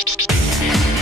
えっ?